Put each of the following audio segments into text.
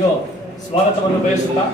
ಅವರಿಗೂ ಸ್ವಾಗತವನ್ನು ಬಯಸುತ್ತಾ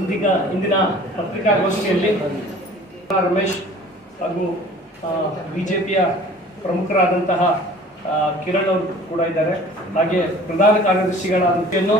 ಇಂದಿಗ ಇಂದಿನ ಪತ್ರಿಕಾಗೋಷ್ಠಿಯಲ್ಲಿ ರಮೇಶ್ ಹಾಗೂ ಬಿ ಜೆ ಪಿಯ ಪ್ರಮುಖರಾದಂತಹ ಕಿರಣ್ ಅವರು ಕೂಡ ಇದ್ದಾರೆ. ಹಾಗೆ ಪ್ರಧಾನ ಕಾರ್ಯದರ್ಶಿಗಳ ಅಂತ್ಯನ್ನು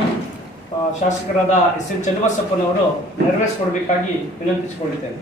ಶಾಸಕರಾದ ಎಸ್ ಎನ್ ಚನ್ನಬಸಪ್ಪನವರು ನೆರವೇರಿಸಿಕೊಡಬೇಕಾಗಿ ವಿನಂತಿಸಿಕೊಳ್ಳುತ್ತೇನೆ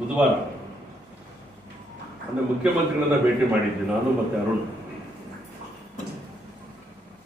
ಬುಧವಾರ, ಅಂದ್ರೆ ಮುಖ್ಯಮಂತ್ರಿಗಳನ್ನ ಭೇಟಿ ಮಾಡಿದ್ದೆ ನಾನು ಮತ್ತೆ ಅರುಣ್.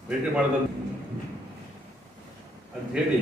ಭೇಟಿ ಮಾಡಿದಂತ ಅಂತ ಹೇಳಿ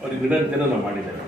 ಅವ್ರಿಗೆ ವಿನಂತಿಯನ್ನು ನಾವು ಮಾಡಿದ್ದೇವೆ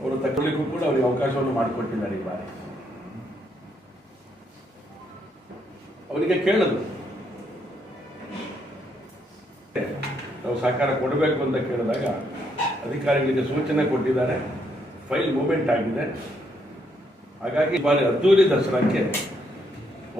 ಅವರು ತಗೊಳ್ಳಿಕ್ಕೂ ಕೂಡ ಅವರಿಗೆ ಅವಕಾಶವನ್ನು ಮಾಡಿಕೊಟ್ಟಿದ್ದಾರೆ ಈ ಬಾರಿ. ಅವರಿಗೆ ಕೇಳದು. ನಾವು ಸಹಕಾರ ಕೊಡಬೇಕು ಅಂತ ಕೇಳಿದಾಗ ಅಧಿಕಾರಿಗಳಿಗೆ ಸೂಚನೆ ಕೊಟ್ಟಿದ್ದಾರೆ. ಫೈಲ್ ಮೂಮೆಂಟ್ ಆಗಿದೆ. ಹಾಗಾಗಿ ಬಾರಿ ಅದ್ದೂರಿ ದಸರಾಕ್ಕೆ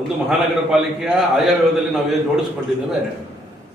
ಒಂದು ಮಹಾನಗರ ಪಾಲಿಕೆಯ ಆಯವ್ಯಯದಲ್ಲಿ ನಾವೇನು ಜೋಡಿಸ್ಕೊಂಡಿದ್ದೇವೆ,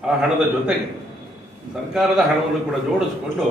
ಆ ಹಣದ ಜೊತೆಗೆ ಸರ್ಕಾರದ ಹಣವನ್ನು ಕೂಡ ಜೋಡಿಸಿಕೊಂಡು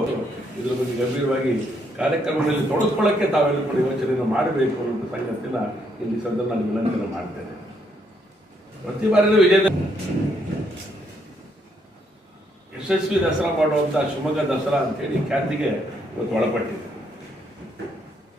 ಇದರ ಬಗ್ಗೆ ಗಂಭೀರವಾಗಿ ಕಾರ್ಯಕ್ರಮದಲ್ಲಿ ತೊಡಸ್ಕೊಳ್ಳೋಕ್ಕೆ ತಾವೆಲ್ಲರೂ ಕೂಡ ಯೋಚನೆಯನ್ನು ಮಾಡಬೇಕು ಅನ್ನೋ ಸಂಗತಿನ ಇಲ್ಲಿ ಸಂದರ್ಭ ನಾನು ವಿನಂತಿಯನ್ನು ಮಾಡ್ತೇನೆ. ಪ್ರತಿ ಬಾರಿನೂ ವಿಜಯದ ಯಶಸ್ವಿ ದಸರಾ ಮಾಡುವಂತ ಶಿವಮೊಗ್ಗ ದಸರಾ ಅಂತೇಳಿ ಖ್ಯಾತಿಗೆ ಇವತ್ತು ಒಳಪಟ್ಟಿದೆ.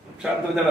ಲಕ್ಷಾಂತರ ಜನ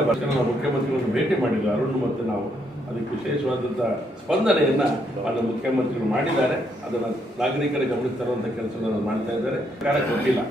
ಮುಖ್ಯಮಂತ್ರಿಗಳನ್ನು ಭೇಟಿ ಮಾಡಿದ್ವಿ ಅರುಣ್ ಮತ್ತು ನಾವು. ಅದಕ್ಕೆ ವಿಶೇಷವಾದಂಥ ಸ್ಪಂದನೆಯನ್ನ ಮಾನ್ಯ ಮುಖ್ಯಮಂತ್ರಿಗಳು ಮಾಡಿದ್ದಾರೆ. ಅದನ್ನು ನಾಗರಿಕರ ಗಮನಕ್ಕೆ ತರುವಂಥ ಕೆಲಸವನ್ನು ಮಾಡ್ತಾ ಇದ್ದಾರೆ. ಸರ್ಕಾರ ಕೊಟ್ಟಿಲ್ಲ.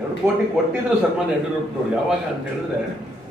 ಎರಡು ಕೋಟಿ ಕೊಟ್ಟಿದ್ರು ಸನ್ಮಾನ್ಯ ಯಡಿಯೂರಪ್ಪನವರು. ಯಾವಾಗ ಅಂತ ಹೇಳಿದ್ರೆ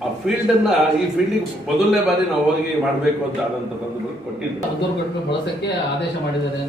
ಆ ಫೀಲ್ಡ್ ಅನ್ನ ಈ ಫೀಲ್ಡಿಗೆ ಮೊದಲನೇ ಬಾರಿ ನಾವು ಹೋಗಿ ಮಾಡಬೇಕು ಅಂತ ಆದಂತ ಸಂದರ್ಭದಲ್ಲಿ ಕೊಟ್ಟಿದ್ರು. ಬಳಸಕ್ಕೆ ಆದೇಶ ಮಾಡಿದ್ದಾರೆ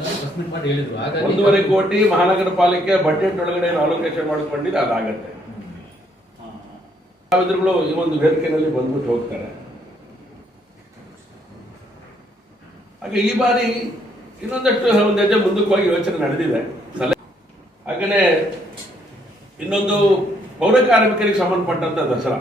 ಮಾಡಿ ಹೇಳಿದ್ರು. ಹಾಗಾಗಿ ಒಂದೂವರೆ ಕೋಟಿ ಮಹಾನಗರ ಪಾಲಿಕೆ ಬಜೆಟ್ ಒಳಗಡೆ ಅಲೋಕೇಶನ್ ಮಾಡಿಕೊಂಡಿದ್ದು ಅದಾಗತ್ತೆ. ಈ ಒಂದು ವೇದಿಕೆಯಲ್ಲಿ ಬಂದ್ಬಿಟ್ಟು ಹೋಗ್ತಾರೆ. ಹಾಗೆ ಈ ಬಾರಿ ಇನ್ನೊಂದಷ್ಟು ಒಂದು ಹೆಜ್ಜೆ ಮುಂದಕ್ಕೆ ಹೋಗಿ ಯೋಚನೆ ನಡೆದಿದೆ. ಹಾಗೆಯೇ ಇನ್ನೊಂದು ಪೌರ ಕಾರ್ಮಿಕರಿಗೆ ಸಂಬಂಧಪಟ್ಟಂತ ದಸರಾ.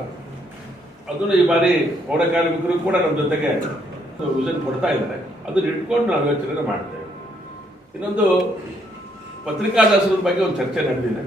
ಅದನ್ನು ಈ ಬಾರಿ ಪೌರ ಕಾರ್ಮಿಕರು ಕೂಡ ನಮ್ಮ ಜೊತೆಗೆ ವಿಷನ್ ಕೊಡ್ತಾ ಇದ್ದಾರೆ. ಅದನ್ನ ಇಟ್ಕೊಂಡು ನಾವು ಯೋಚನೆ ಮಾಡ್ತೇವೆ. ಇನ್ನೊಂದು ಪತ್ರಿಕಾ ದಸರದ ಬಗ್ಗೆ ಒಂದು ಚರ್ಚೆ ನಡೆದಿದೆ.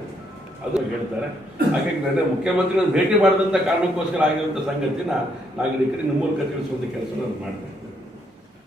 ಅದು ಹೇಳ್ತಾರೆ. ಹಾಗೆ ನನ್ನ ಮುಖ್ಯಮಂತ್ರಿಗಳನ್ನು ಭೇಟಿ ಮಾಡಿದಂಥ ಕಾರಣಕ್ಕೋಸ್ಕರ ಆಗಿರುವಂಥ ಸಂಗತಿನ ನಾಗರಿಕರಿಗೆ ನಿಮ್ಮ ಮೂಲಕ ತಿಳಿಸುವಂಥ ಕೆಲಸ ನಾನು ಮಾಡ್ತೇನೆ.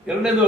ಎರಡನೇದು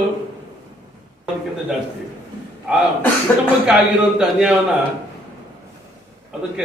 ಅದಕ್ಕಿಂತ ಜಾಸ್ತಿ. ಆ ಕುಟುಂಬಕ್ಕೆ ಆಗಿರುವಂಥ ಅನ್ಯಾಯವನ್ನ ಅದಕ್ಕೆ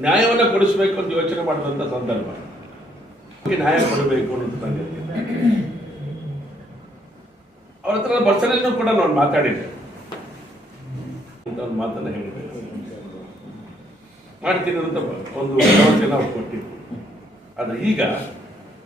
ನ್ಯಾಯವನ್ನ ಕೊಡಿಸಬೇಕು ಅಂತ ಯೋಚನೆ ಮಾಡಿದಂಥ ಸಂದರ್ಭ. ನ್ಯಾಯ ಕೊಡಬೇಕು ಅನ್ನೋದು ಅವ್ರ ಹತ್ರ ಕೂಡ ನಾನು ಮಾತಾಡಿದ್ದೆ. ಅಂತ ಒಂದು ಮಾತನ್ನ ಹೇಳಿದೆ. ಮಾಡ್ತೀನಿ ಅಂತ ಒಂದು ಭರವಸೆ ನಾವು ಕೊಟ್ಟಿದ್ದು ಆದ್ರೆ ಈಗ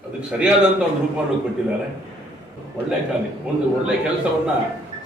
ಅದಕ್ಕೆ ಸರಿಯಾದಂತ ಒಂದು ರೂಪವನ್ನು ಕೊಟ್ಟಿದ್ದಾರೆ. ಒಳ್ಳೆ ಕಾರ್ಯ. ಒಂದು ಒಳ್ಳೆ ಕೆಲಸವನ್ನ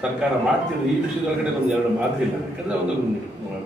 ಸರ್ಕಾರ ಮಾಡ್ತಿರೋದು ಈ ವಿಷಯದೊಳಗಡೆ ಒಂದು ಎರಡು ಮಾತಿಲ್ಲ. ಯಾಕಂದ್ರೆ ಒಂದು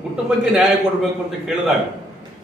ಕುಟುಂಬಕ್ಕೆ ನ್ಯಾಯ ಕೊಡಬೇಕು ಅಂತ ಕೇಳಿದಾಗ,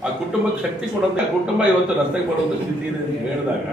ಆ ಕುಟುಂಬಕ್ಕೆ ಶಕ್ತಿ ಕೊಡೋದೇ, ಆ ಕುಟುಂಬ ಇವತ್ತು ರಸ್ತೆಗೆ ಬರುವಂತ ಸ್ಥಿತಿ ಇದೆ ಅಂತ ಹೇಳಿದಾಗ,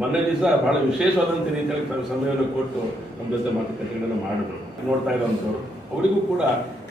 ಮೊನ್ನೆ ದಿವಸ ಬಹಳ ವಿಶೇಷವಾದಂಥ ರೀತಿಯಲ್ಲಿ ತಾವು ಸಮಯವನ್ನು ಕೊಟ್ಟು ನಮ್ಮ ಜೊತೆ ಮಾತುಕತೆಗಳನ್ನು ಮಾಡಿದ್ರು. ನೋಡ್ತಾ ಇರೋಂಥವ್ರು ಅವರಿಗೂ ಕೂಡ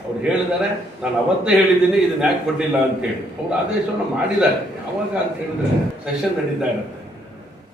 ಅವ್ರು ಹೇಳಿದ್ದಾರೆ, ನಾನು ಅವತ್ತೇ ಹೇಳಿದ್ದೀನಿ ಇದನ್ನ ಯಾಕೆ ಕೊಟ್ಟಿಲ್ಲ ಅಂತ ಹೇಳಿ. ಅವ್ರು ಆದೇಶವನ್ನು ಮಾಡಿದ್ದಾರೆ. ಯಾವಾಗ ಅಂತ ಹೇಳಿದ್ರೆ ಸೆಷನ್ ನಡೀತಾ ಇರುತ್ತೆ.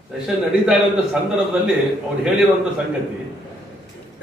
ಸೆಷನ್ ನಡೀತಾ ಇರೋಂಥ ಸಂದರ್ಭದಲ್ಲಿ ಅವ್ರು ಹೇಳಿರುವಂಥ ಸಂಗತಿ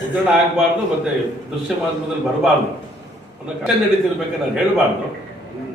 ಮುದ್ರಣ ಆಗಬಾರ್ದು ಮತ್ತೆ ದೃಶ್ಯ ಮಾಧ್ಯಮದಲ್ಲಿ ಬರಬಾರ್ದು. ಅನ್ನೋ ಕಷ್ಟ ನಡೀತಿರ್ಬೇಕಾದ್ರೆ ನಾನು ಹೇಳಬಾರ್ದು.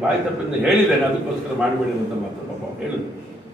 ಬಾಯಿ ತಪ್ಪಿಂದ ಹೇಳಿದ್ದೇನೆ ಅದಕ್ಕೋಸ್ಕರ ಮಾಡಬೇಡಿ ಅಂತ ಮಾತ್ರ ಪಾಪ ಹೇಳಿದ್ರು.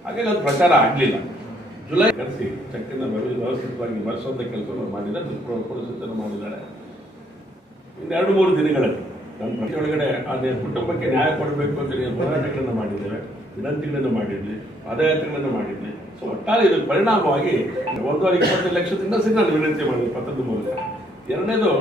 ಹಾಗಾಗಿ ಅದು ಪ್ರಚಾರ ಆಗಲಿಲ್ಲ. ಜುಲೈ ಕರೆಸಿ ಚೆಕ್ಕನ್ನು ವ್ಯವಸ್ಥಿತವಾಗಿ ಬಳಸುವಂಥ ಕೆಲಸವನ್ನು ಮಾಡಿದ್ದಾರೆ ಪುರಸ್ಕೃತವನ್ನು ಮಾಡಿದ್ದಾರೆ. ಇನ್ನೆರಡು ಮೂರು ದಿನಗಳಲ್ಲಿ ನಮ್ಮ ಪ್ರತಿಯೊಳಗಡೆ ಅದೇ ಕುಟುಂಬಕ್ಕೆ ನ್ಯಾಯ ಕೊಡಬೇಕು ಅಂತ ಹೋರಾಟಗಳನ್ನು ಮಾಡಿದ್ದೇವೆ, ವಿನಂತಿಗಳನ್ನು ಮಾಡಿದ್ವಿ, ಪಾದಯಾತ್ರೆಗಳನ್ನು ಮಾಡಿದ್ವಿ. ಸೊ ಒಟ್ಟಾರೆ ಇದರ ಪರಿಣಾಮವಾಗಿ ಒಂದೂವರೆ ಇಪ್ಪತ್ತು ಲಕ್ಷದಿಂದ ಸಿಗ್ನಲ್ ವಿನಂತಿ ಮಾಡಿದೆ ಪತ್ರದ ಮೂಲಕ. ಎರಡನೇದು,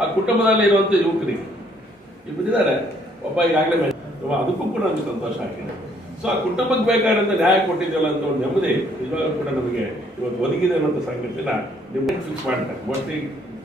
ಆ ಕುಟುಂಬದಲ್ಲಿ ಇರುವಂಥ ಯುವಕರಿಗೆ. ಇಬ್ಬರಿದ್ದಾರೆ ಒಬ್ಬ ಈಗಾಗಲೇ ಅದಕ್ಕೂ ಕೂಡ ನಮ್ಗೆ ಸಂತೋಷ ಆಗಿದೆ ಸೊ ಆ ಕುಟುಂಬಕ್ಕೆ ಬೇಕಾದಂತ ನ್ಯಾಯ ಕೊಟ್ಟಿದ್ದೇವಲ್ಲ ಅಂತ ಒಂದು ನೆಮ್ಮದಿ ನಿಜವಾಗ್ಲೂ ಕೂಡ ನಮಗೆ ಇವತ್ತು ಒದಗಿದೆ ಅನ್ನೋಂಥ ಸಂಗತಿನ ನಿಮ್ಮ ಫಿಕ್ಸ್ ಮಾಡ್ತಾರೆ. ಮೋಸ್ಟ್ಲಿ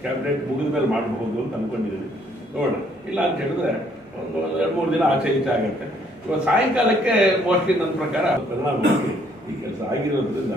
ಕ್ಯಾಬಿನೆಟ್ ಮುಗಿದ ಮೇಲೆ ಮಾಡಬಹುದು ಅಂತ ಅನ್ಕೊಂಡಿದ್ದೀನಿ. ನೋಡೋಣ. ಇಲ್ಲ ಅಂತ ಹೇಳಿದ್ರೆ, ಒಂದು ಎರಡು ಮೂರು ದಿನ ಆಚೆ ಈಚೆ ಆಗುತ್ತೆ. ಇವತ್ತು ಸಾಯಂಕಾಲಕ್ಕೆ ಮೋಸ್ಟ್ಲಿ ನನ್ನ ಪ್ರಕಾರ ಪರಿಣಾಮವಾಗಿ ಈ ಕೆಲಸ ಆಗಿರೋದ್ರಿಂದ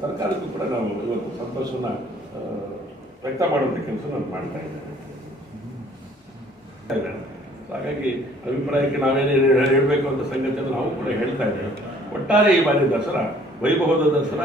ಸರ್ಕಾರಕ್ಕೂ ಕೂಡ ನಾವು ಇವತ್ತು ಸಂತೋಷವನ್ನು ವ್ಯಕ್ತ ಮಾಡುವಂಥ ಕೆಲಸ ನಾನು ಮಾಡ್ತಾ ಇದ್ದೇನೆ. ಹಾಗಾಗಿ ಅಭಿಪ್ರಾಯಕ್ಕೆ ನಾವೇನೇ ಹೇಳಬೇಕು ಅಂತ ಸಂಗತಿಯನ್ನು ನಾವು ಕೂಡ ಹೇಳ್ತಾ ಇದ್ದೇವೆ. ಒಟ್ಟಾರೆ ಈ ಬಾರಿ ದಸರಾ, ವೈಭವದ ದಸರಾ,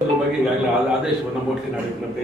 ಅದ್ರ ಬಗ್ಗೆ ಈಗಾಗಲೇ ಆದೇಶವನ್ನು ಮೋಸ್ಟ್ಲಿ ನಾಳೆ ನಮ್ಮ ಕೈ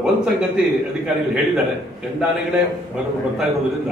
ಒಂದ್ ಸಂಗತಿ ಅಧಿಕಾರಿಗಳು ಹೇಳಿದ್ದಾರೆ. ಗಂಡಾನೆಗಳೇ ಬರ- ಬರ್ತಾ ಇರೋದ್ರಿಂದ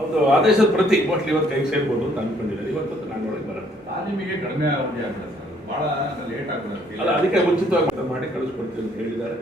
ಒಂದು ಆದೇಶದ ಪ್ರತಿ ಮೋಸ್ಟ್ಲಿ ಇವತ್ತು ಕೈಗೆ ಸೇರ್ಬೋದು ಅಂತ ಅನ್ಕೊಂಡಿದ್ದಾರೆ. ಇವತ್ತು ನಾನು ಒಳಗೆ ಬರುತ್ತೆ ನಿಮಗೆ ಕಡಿಮೆ ಅವಧಿ ಆಗಿದೆ ಸರ್. ಬಹಳ ಲೇಟ್ ಆಗ್ಬಿಡುತ್ತೆ ಅಲ್ಲ ಅದಕ್ಕೆ ಮುಂಚಿತವಾಗಿ ಮಾಡಿ ಕಳಿಸ್ಕೊಡ್ತೀವಿ ಅಂತ ಹೇಳಿದ್ದಾರೆ.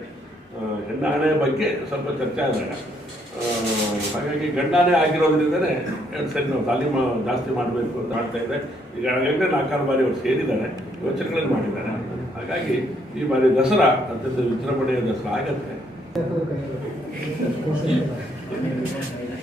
ಹೆಣ್ಣಾಣೆ ಬಗ್ಗೆ ಸ್ವಲ್ಪ ಚರ್ಚೆ ಆದಾಗ ಆ, ಹಾಗಾಗಿ ಗಂಡಾನೆ ಆಗಿರೋದ್ರಿಂದನೇ ಎರಡು ಸರಿ ನಾವು ತಾಲೀಮು ಜಾಸ್ತಿ ಮಾಡಬೇಕು ಅಂತ ಆಗ್ತಾ ಇದೆ ಈಗ ಆಗಲೇ ನಾಲ್ಕಾರು ಬಾರಿ ಅವ್ರು ಸೇರಿದ್ದಾರೆ ಯೋಚನೆಗಳನ್ನು ಮಾಡಿದ್ದಾರೆ. ಹಾಗಾಗಿ ಈ ಬಾರಿ ದಸರಾ ಅತ್ಯಂತ ವಿಜೃಂಭಣೆಯ ದಸರಾ ಆಗತ್ತೆ.